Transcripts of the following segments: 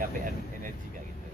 penyampaian energi kayak gitu.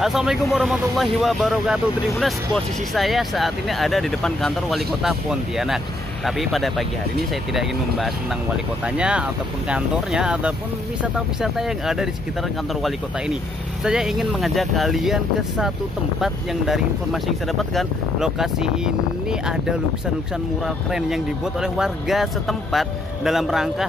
Assalamualaikum warahmatullahi wabarakatuh. Tribuners Posisi saya saat ini ada di depan kantor wali kota Pontianak Tapi pada pagi hari ini saya tidak ingin membahas tentang wali kotanya Ataupun kantornya Ataupun wisata-wisata yang ada di sekitar kantor wali kota ini. Saya ingin mengajak kalian ke satu tempat yang dari informasi yang saya dapatkan Lokasi ini ada lukisan-lukisan mural keren yang dibuat oleh warga setempat Dalam rangka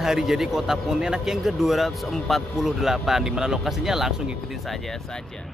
hari jadi kota Pontianak yang ke-248 Di mana lokasinya langsung ikutin saja saja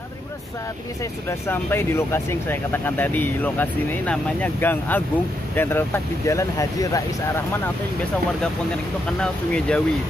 Nah, Tribuners, saat ini saya sudah sampai di lokasi yang saya katakan tadi. Lokasi ini namanya Gang Agung dan terletak di Jalan Haji Rais Arahman atau yang biasa warga Pontianak itu kenal Sungai Jawi.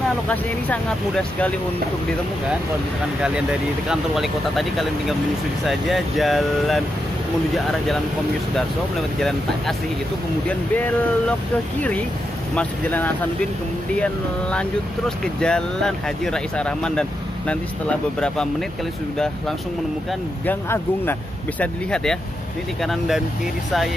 Nah, lokasinya ini sangat mudah sekali untuk ditemukan. Kalau misalkan kalian dari kantor wali kota tadi, kalian tinggal menyusuri saja jalan menuju arah jalan Komyus Darso melewati jalan Tak Asih itu kemudian belok ke kiri masuk jalan Hasanuddin kemudian lanjut terus ke jalan Haji Rais Arahman dan nanti setelah beberapa menit kalian sudah langsung menemukan Gang Agung nah bisa dilihat ya ini di kanan dan kiri saya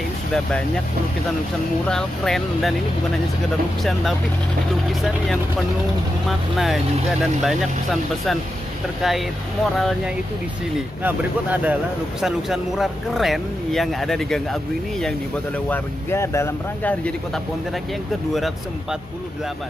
ini sudah banyak lukisan-lukisan mural keren dan ini bukan hanya sekedar lukisan tapi lukisan yang penuh makna juga dan banyak pesan-pesan terkait moralnya itu di sini. Nah, berikut adalah lukisan-lukisan mural keren yang ada di Gang Agung ini yang dibuat oleh warga dalam rangka hari jadi Kota Pontianak yang ke-248.